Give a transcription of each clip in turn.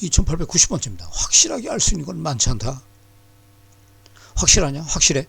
2890번째입니다. 확실하게 알 수 있는 건 많지 않다. 확실하냐? 확실해?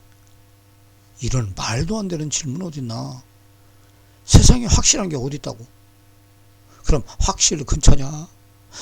이런 말도 안 되는 질문 어딨나? 세상에 확실한 게 어디 있다고? 그럼 확실 근처냐?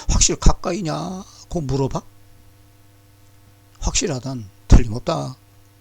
확실 가까이냐? 고 물어봐? 확실하단 틀림없다.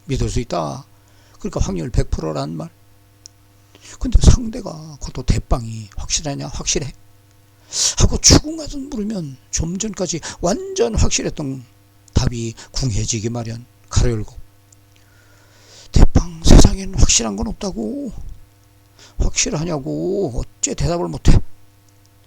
믿을 수 있다. 그러니까 확률 100%란 말. 근데 상대가 그것도 대빵이 확실하냐? 확실해? 하고 추궁하듯 물으면 좀 전까지 완전 확실했던 답이 궁해지기 마련. 가로 열고. 대빵 세상엔 확실한 건 없다고. 확실하냐고. 어째 대답을 못해?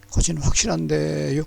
거진 확실한데요.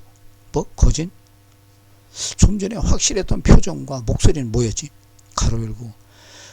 뭐? 거진? 좀 전에 확실했던 표정과 목소리는 뭐였지? 가로 열고.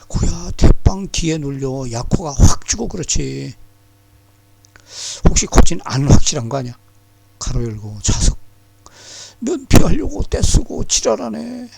고야 대빵 기에 눌려 약호가 확 주고 그렇지. 혹시 거진 안 확실한 거 아니야? 가로 열고 자석. 면피하려고 떼쓰고 지랄하네.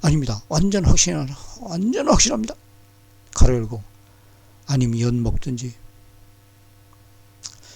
아닙니다. 완전 확실하, 완전 확실합니다. 가로 열고. 아니면 연 먹든지.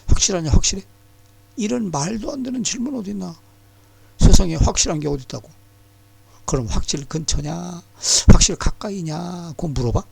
확실하냐, 확실해? 이런 말도 안 되는 질문 어딨나? 세상에 확실한 게 어딨다고? 그럼 확실 근처냐? 확실 가까이냐? 그거 물어봐?